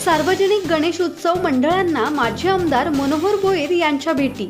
सार्वजनिक गणेश उत्सव मंडळांना माजी आमदार मनोहर भोईर यांच्या भेटी.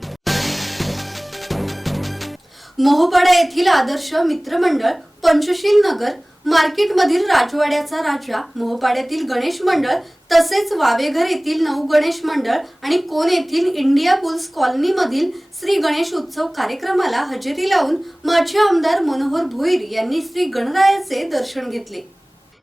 मोहपाडा येथील आदर्श मित्रमंडळ पंचशील नगर मार्केटमधील राजवाड्याचा राजा मोहपाड्यातील गणेश मंडळ तसेच वावेघर येथील नऊ गणेश मंडळ आणि कोण येथील इंडिया बुल्स कॉलनी मधील श्री गणेश उत्सव कार्यक्रमाला हजेरी लावून माजी आमदार मनोहर भोईर यांनी श्री गणरायाचे दर्शन घेतले.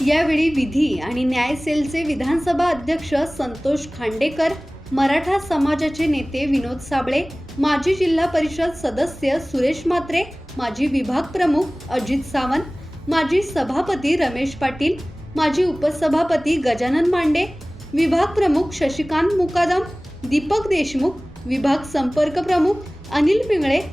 यावेळी विधी आणि न्याय सेलचे विधानसभा अध्यक्ष संतोष खांडेकर मराठा समाजाचे नेते विनोद साबळे माजी जिल्हा परिषद सदस्य सुरेश म्हात्रे माजी विभाग प्रमुख अजित सावंत माजी सभापती रमेश पाटील माजी उपसभापती गजानन मांडे विभाग प्रमुख शशिकांत मुकादम दीपक देशमुख विभाग संपर्क प्रमुख अनिल पिंगळे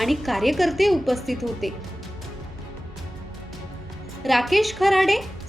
आणि कार्यकर्ते उपस्थित होते. राकेश खराडे